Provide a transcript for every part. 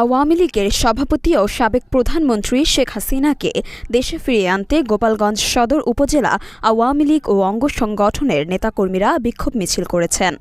আওয়ামী লীগের সভাপতি ও সাবেক প্রধানমন্ত্রী শেখ হাসিনাকে দেশে ফিরিয়ে আনতে গোপালগঞ্জ সদর উপজেলা আওয়ামী লীগ ও অঙ্গ সংগঠনের নেতাকর্মীরা বিক্ষোভ মিছিল করেছেন।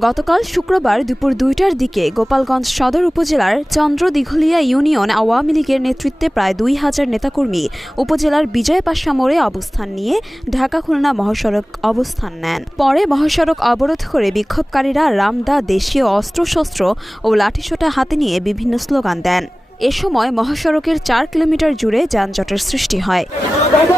গতকাল শুক্রবার দুপুর দুইটার দিকে গোপালগঞ্জ সদর উপজেলার চন্দ্র চন্দ্রদিঘলিয়া ইউনিয়ন আওয়ামী লীগের নেতৃত্বে প্রায় দুই হাজার নেতাকর্মী উপজেলার বিজয়পাশা মোড়ে অবস্থান নিয়ে ঢাকা খুলনা মহাসড়ক অবস্থান নেন। পরে মহাসড়ক অবরোধ করে বিক্ষোভকারীরা রামদা, দেশীয় অস্ত্রশস্ত্র ও লাঠিসোঁটা হাতে নিয়ে বিভিন্ন স্লোগান দেন। এ সময় মহাসড়কের চার কিলোমিটার জুড়ে যানজটের সৃষ্টি হয়।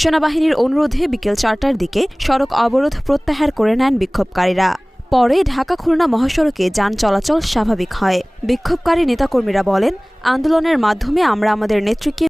সেনাবাহিনীর অনুরোধে বিকেল চারটার দিকে সড়ক অবরোধ প্রত্যাহার করে নেন বিক্ষোভকারীরা। পরে ঢাকা খুলনা মহাসড়কে যান চলাচল স্বাভাবিক হয়। বিক্ষোভকারী নেতাকর্মীরা বলেন, আন্দোলনের মাধ্যমে আমরা আমাদের নেত্রীকে